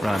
Run.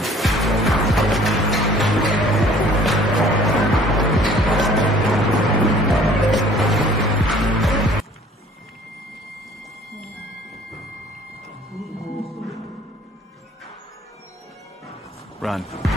Run.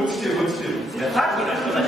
落ちてる落ちてる。いや、さっきの人たち。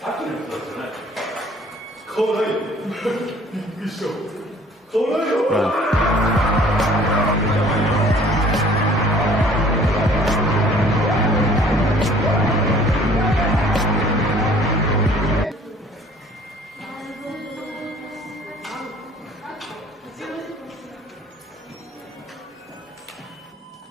さっきの人たちじゃない。買わないよ。びっくりした。買わないよ。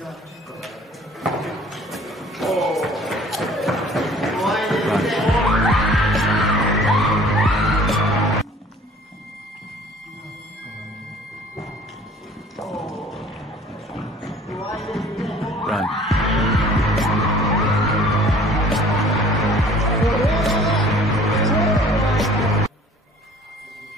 run。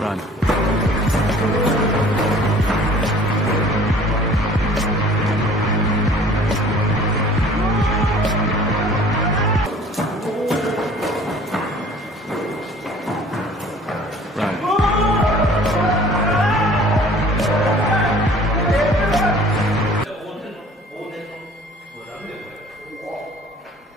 Run.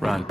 Run.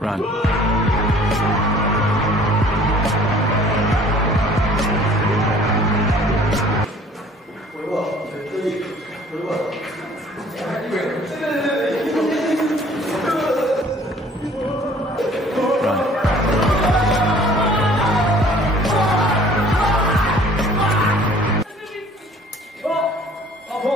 Run. Run.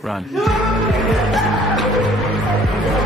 Run.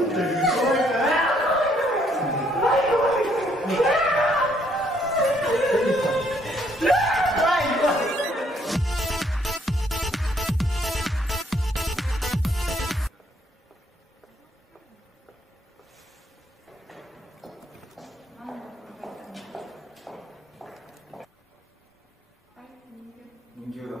Юра.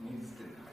Не стыдно.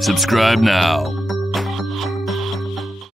Subscribe now.